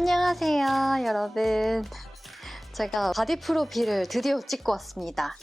안녕하세요, 여러분. 제가 바디 프로필을 드디어 찍고 왔습니다.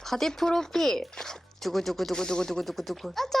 바디 프로필. 두구두구두구두구두구두구두구. 짜잔!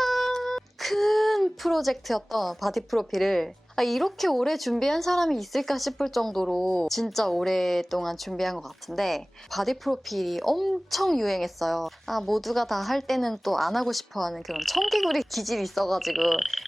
큰 프로젝트였던 바디 프로필을 아, 이렇게 오래 준비한 사람이 있을까 싶을 정도로 진짜 오랫동안 준비한 것 같은데 바디 프로필이 엄청 유행했어요. 아, 모두가 다 할 때는 또 안 하고 싶어 하는 그런 청개구리 기질이 있어가지고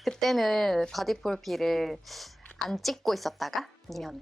그때는 바디 프로필을 안 찍고 있었다가 아니면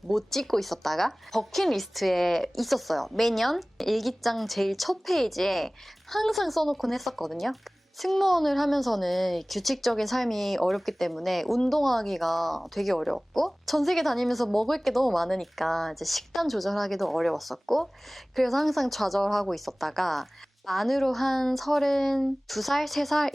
못 찍고 있었다가 버킷리스트에 있었어요. 매년 일기장 제일 첫 페이지에 항상 써놓곤 했었거든요. 승무원을 하면서는 규칙적인 삶이 어렵기 때문에 운동하기가 되게 어려웠고 전 세계 다니면서 먹을 게 너무 많으니까 이제 식단 조절하기도 어려웠었고 그래서 항상 좌절하고 있었다가 만으로 한 32살, 3살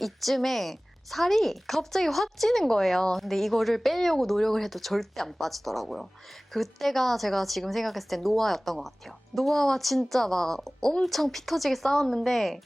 이쯤에 살이 갑자기 확 찌는 거예요. 근데 이거를 빼려고 노력을 해도 절대 안 빠지더라고요. 그때가 제가 지금 생각했을 때 노화였던 것 같아요. 노화와 진짜 막 엄청 피 터지게 싸웠는데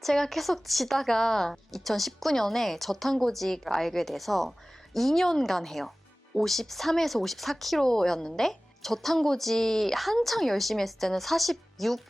제가 계속 지다가 2019년에 저탄고직을 알게 돼서 2년간 해요. 53에서 54kg였는데 저탄고지 한창 열심히 했을 때는 46,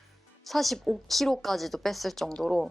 45kg까지도 뺐을 정도로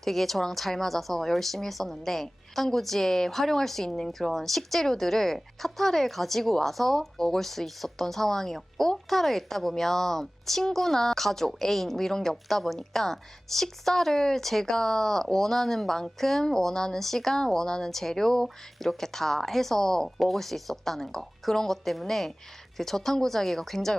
되게 저랑 잘 맞아서 열심히 했었는데 저탄고지에 활용할 수 있는 그런 식재료들을 카타르에 가지고 와서 먹을 수 있었던 상황이었고 카타르에 있다 보면 친구나 가족, 애인 뭐 이런 게 없다 보니까 식사를 제가 원하는 만큼 원하는 시간, 원하는 재료 이렇게 다 해서 먹을 수 있었다는 거. 그런 것 때문에 그 저탄고자기가 굉장히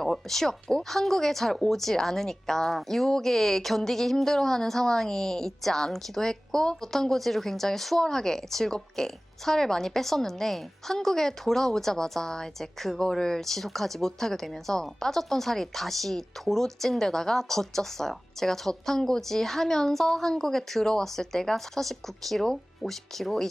어- 쉬웠고 한국에 잘 오질 않으니까 유혹에 견디기 힘들어하는 상황이 있지 않기도 했고 저탄고지를 굉장히 수월하게 즐겁게 살을 많이 뺐었는데 한국에 돌아오자마자 이제 그거를 지속하지 못하게 되면서 빠졌던 살이 다시 도로 찐 데다가 더 쪘어요. 제가 저탄고지 하면서 한국에 들어왔을 때가 49kg, 50kg 이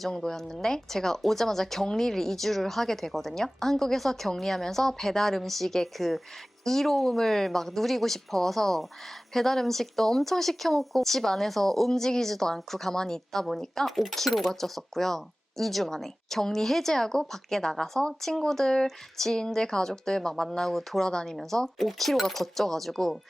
정도였는데 제가 오자마자 격리를 2주를 하게 되거든요. 한국에서 격리하면서 배달 음식의 그 이로움을 막 누리고 싶어서 배달 음식도 엄청 시켜 먹고 집 안에서 움직이지도 않고 가만히 있다 보니까 5kg가 쪘었고요. 2주 만에 격리 해제하고 밖에 나가서 친구들, 지인들, 가족들 막 만나고 돌아다니면서 5kg가 더 쪄가지고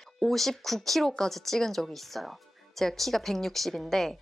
59kg까지 찍은 적이 있어요. 제가 키가 160인데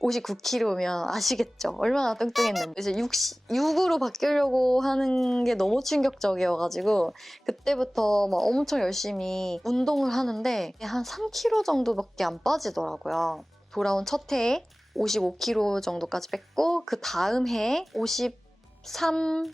59kg면 아시겠죠? 얼마나 뚱뚱했는데 이제 60, 6으로 바뀌려고 하는 게 너무 충격적이어가지고 그때부터 막 엄청 열심히 운동을 하는데 한 3kg 정도밖에 안 빠지더라고요. 돌아온 첫 해에 55kg 정도까지 뺐고 그 다음 해에 53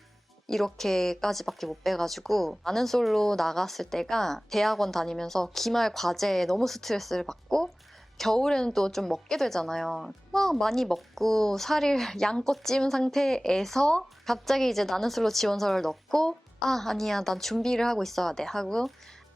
이렇게까지밖에 못 빼가지고 많은 솔로 나갔을 때가 대학원 다니면서 기말 과제에 너무 스트레스를 받고 겨울에는 또 좀 먹게 되잖아요. 막 많이 먹고 살을 양껏 찌운 상태에서 갑자기 이제 나는 솔로 지원서를 넣고 아 아니야 난 준비를 하고 있어야 돼 하고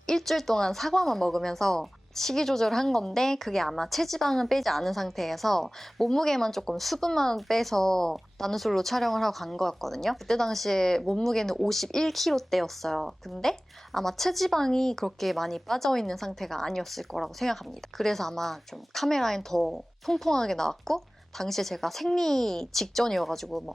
일주일 동안 사과만 먹으면서 식이 조절을 한 건데 그게 아마 체지방은 빼지 않은 상태에서 몸무게만 조금 수분만 빼서 나는 솔로 촬영을 하고 간 거였거든요. 그때 당시에 몸무게는 51kg대였어요. 근데 아마 체지방이 그렇게 많이 빠져 있는 상태가 아니었을 거라고 생각합니다. 그래서 아마 좀 카메라엔 더 통통하게 나왔고 당시에 제가 생리 직전이어가지고 막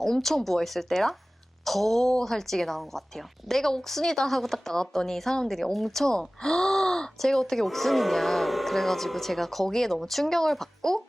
엄청 부어있을 때라 더 살찌게 나온 것 같아요. 내가 옥순이다 하고 딱 나갔더니 사람들이 엄청 "헉, 제가 어떻게 옥순이냐 그래가지고 제가 거기에 너무 충격을 받고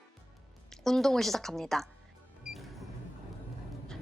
운동을 시작합니다.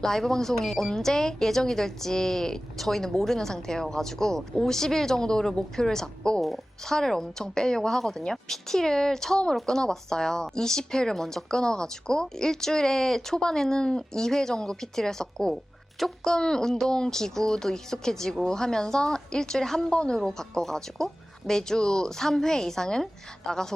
라이브 방송이 언제 예정이 될지 저희는 모르는 상태여가지고 50일 정도를 목표를 잡고 살을 엄청 빼려고 하거든요. PT를 처음으로 끊어봤어요. 20회를 먼저 끊어가지고 일주일에 초반에는 2회 정도 PT를 했었고 조금 운동 기구도 익숙해지고 하면서 일주일에 한 번으로 바꿔가지고 매주 3회 이상은 나가서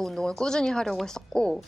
운동을 꾸준히 하려고 했었고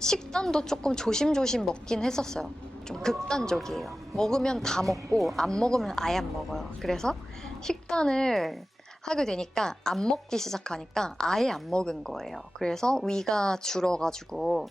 식단도 조금 조심조심 먹긴 했었어요. 좀 극단적이에요. 먹으면 다 먹고 안 먹으면 아예 안 먹어요. 그래서 식단을 하게 되니까 안 먹기 시작하니까 아예 안 먹은 거예요. 그래서 위가 줄어가지고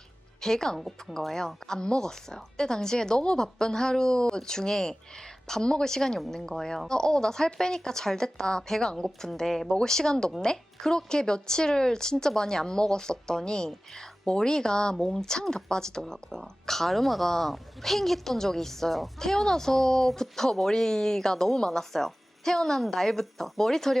배가 안 고픈 거예요. 안 먹었어요. 그때 당시에 너무 바쁜 하루 중에 밥 먹을 시간이 없는 거예요. 어, 나 살 빼니까 잘 됐다. 배가 안 고픈데 먹을 시간도 없네? 그렇게 며칠을 진짜 많이 안 먹었었더니 머리가 몽창 다 빠지더라고요. 가르마가 휑 했던 적이 있어요. 태어나서부터 머리가 너무 많았어요. 태어난 날부터 머리털이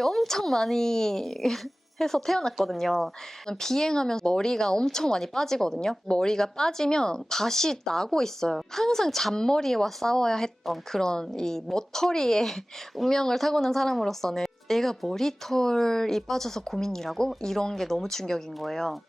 엄청 많이 해서 태어났거든요. 비행하면서 머리가 엄청 많이 빠지거든요. 머리가 빠지면 다시 나고 있어요. 항상 잔머리와 싸워야 했던 그런 이 머터리의 운명을 타고난 사람으로서는 내가 머리털이 빠져서 고민이라고? 이런 게 너무 충격인 거예요.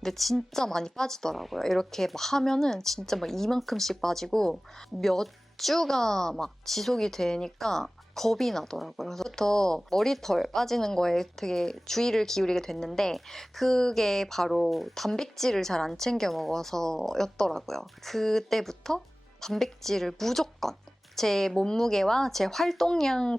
근데 진짜 많이 빠지더라고요. 이렇게 막 하면은 진짜 막 이만큼씩 빠지고 몇 주가 막 지속이 되니까 겁이 나더라고요. 그래서부터 머리털 빠지는 거에 되게 주의를 기울이게 됐는데 그게 바로 단백질을 잘 안 챙겨 먹어서였더라고요. 그때부터 단백질을 무조건 제 몸무게와 제 활동량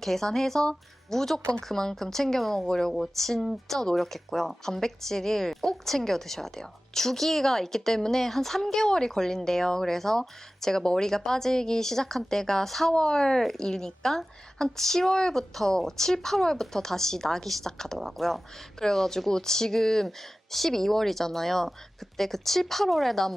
계산해서 무조건 그만큼 챙겨 먹으려고 진짜 노력했고요. 단백질을 꼭 챙겨 드셔야 돼요. 주기가 있기 때문에 한 3개월이 걸린대요. 그래서 제가 머리가 빠지기 시작한 때가 4월이니까 한 7월부터, 7, 8월부터 다시 나기 시작하더라고요. 그래가지고 지금 12월이잖아요. 그때 그 7, 8월에 난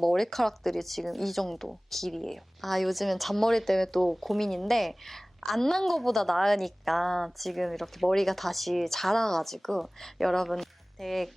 머리카락들이 지금 이 정도 길이에요. 아, 요즘엔 잔머리 때문에 또 고민인데, 안 난 거보다 나으니까 지금 이렇게 머리가 다시 자라가지고 여러분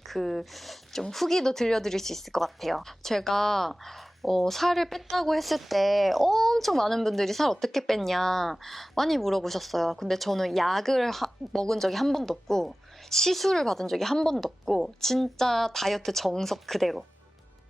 그 좀 후기도 들려드릴 수 있을 것 같아요. 제가 어, 살을 뺐다고 했을 때 엄청 많은 분들이 살 어떻게 뺐냐 많이 물어보셨어요. 근데 저는 약을 하- 먹은 적이 한 번도 없고 시술을 받은 적이 한 번도 없고 진짜 다이어트 정석 그대로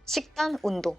식단, 운동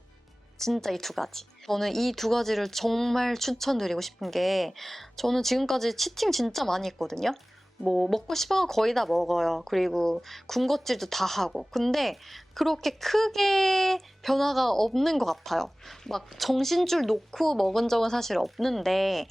진짜 이 두 가지. 저는 이 두 가지를 정말 추천드리고 싶은 게 저는 지금까지 치팅 진짜 많이 했거든요. 뭐 먹고 싶은 거 거의 다 먹어요. 그리고 군것질도 다 하고. 근데 그렇게 크게 변화가 없는 것 같아요. 막 정신줄 놓고 먹은 적은 사실 없는데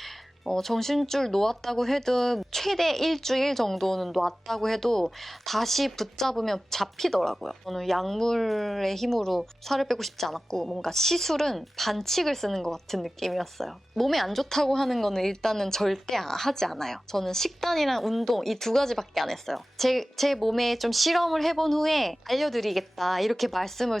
어, 정신줄 놓았다고 해도 최대 일주일 정도는 놓았다고 해도 다시 붙잡으면 잡히더라고요. 저는 약물의 힘으로 살을 빼고 싶지 않았고 뭔가 시술은 반칙을 쓰는 것 같은 느낌이었어요. 몸에 안 좋다고 하는 거는 일단은 절대 하지 않아요. 저는 식단이랑 운동 이 두 가지밖에 안 했어요. 제, 제 몸에 좀 실험을 해본 후에 알려드리겠다 이렇게 말씀을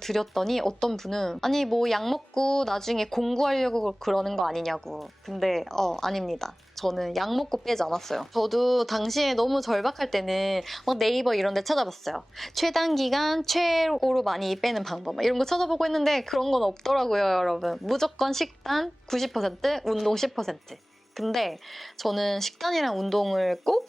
드렸더니 어떤 분은 아니 뭐 약 먹고 나중에 공부하려고 그러는 거 아니냐고. 근데 어 아닙니다. 저는 약 먹고 빼지 않았어요. 저도 당시에 너무 절박할 때는 막 네이버 이런 데 찾아봤어요. 최단 기간 최고로 많이 빼는 방법 막 이런 거 찾아보고 했는데 그런 건 없더라고요, 여러분. 무조건 식단 90%, 운동 10%. 근데 저는 식단이랑 운동을 꼭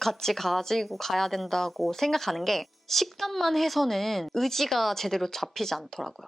같이 가지고 가야 된다고 생각하는 게 식단만 해서는 의지가 제대로 잡히지 않더라고요.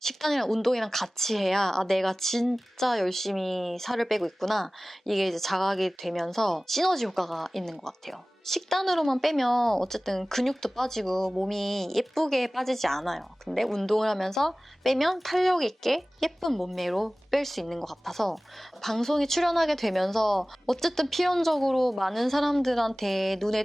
식단이랑 운동이랑 같이 해야 아 내가 진짜 열심히 살을 빼고 있구나 이게 이제 자각이 되면서 시너지 효과가 있는 것 같아요. 식단으로만 빼면 어쨌든 근육도 빠지고 몸이 예쁘게 빠지지 않아요. 근데 운동을 하면서 빼면 탄력 있게 예쁜 몸매로 뺄 수 있는 것 같아서 방송에 출연하게 되면서 어쨌든 필연적으로 많은 사람들한테 눈에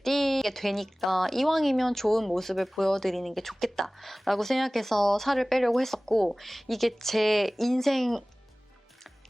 띄게 되니까 이왕이면 좋은 모습을 보여드리는 게 좋겠다라고 생각해서 살을 빼려고 했었고 이게 제 인생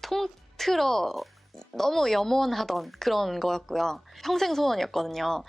통틀어 너무 염원하던 그런 거였고요. 평생 소원이었거든요.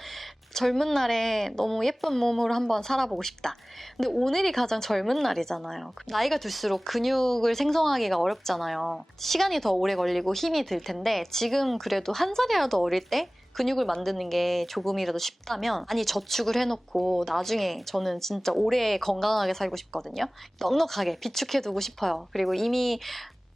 젊은 날에 너무 예쁜 몸으로 한번 살아보고 싶다. 근데 오늘이 가장 젊은 날이잖아요. 나이가 들수록 근육을 생성하기가 어렵잖아요. 시간이 더 오래 걸리고 힘이 들 텐데 지금 그래도 한 살이라도 어릴 때 근육을 만드는 게 조금이라도 쉽다면 아니 저축을 해놓고 나중에 저는 진짜 오래 건강하게 살고 싶거든요. 넉넉하게 비축해두고 싶어요. 그리고 이미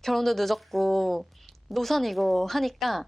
결혼도 늦었고 노산이고 하니까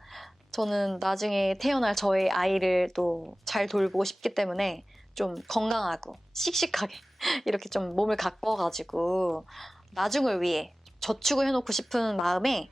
저는 나중에 태어날 저의 아이를 또 잘 돌보고 싶기 때문에 좀 건강하고 씩씩하게 이렇게 좀 몸을 가꿔가지고 나중을 위해 저축을 해놓고 싶은 마음에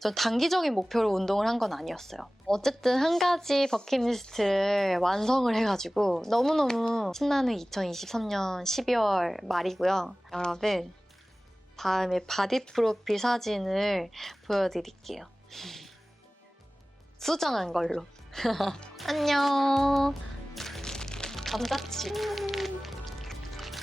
전 단기적인 목표로 운동을 한 건 아니었어요. 어쨌든 한 가지 버킷리스트를 완성을 해가지고 너무너무 신나는 2023년 12월 말이고요. 여러분 다음에 바디 프로필 사진을 보여드릴게요. 수정한 걸로. 안녕. 감자칩.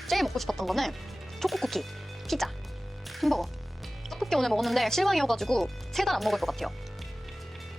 제일 먹고 싶었던 거는 초코쿠키, 피자, 햄버거. 떡볶이 오늘 먹었는데 실망이어가지고 세 달 안 먹을 것 같아요.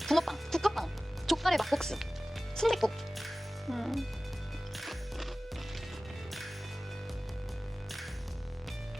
붕어빵, 국화빵, 족발에 막국수, 순댓국. 음,